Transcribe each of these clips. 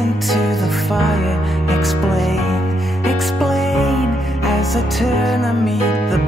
into the fire. Explain, explain as I turn and meet the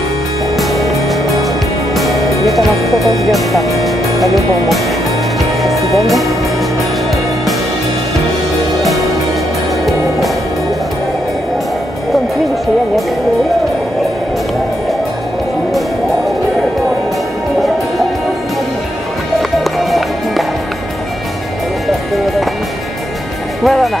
Вот она.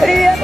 Привет.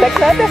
Так надо?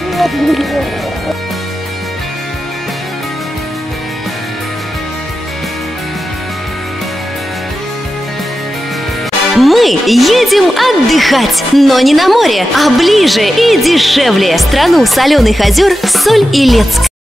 Мы едем отдыхать, но не на море, а ближе и дешевле. Страну соленых озер, соль и лецк.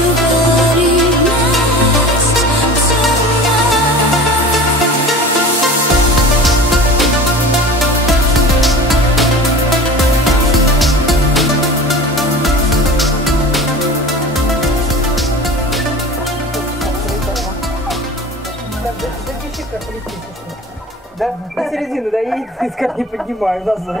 Середины доедет, и как не поднимаю назад.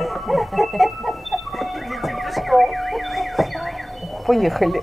Поехали.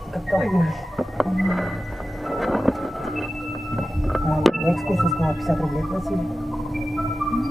А, на экскурсию сказала 50 рублей платили.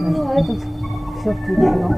Ну, этот все включено.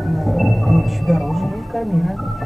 Ну, чуть дороже. Камина.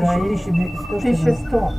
Да, и 1100. 1100.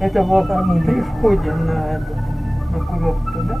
Это вот при входе на на курорт туда.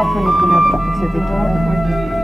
А их два фуникулера все-таки.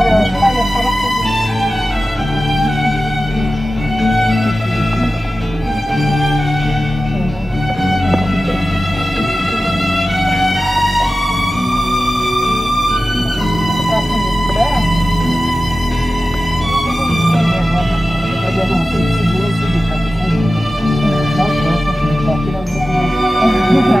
Вам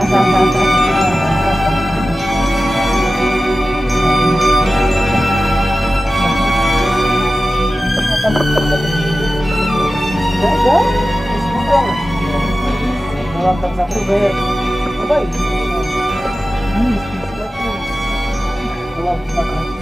там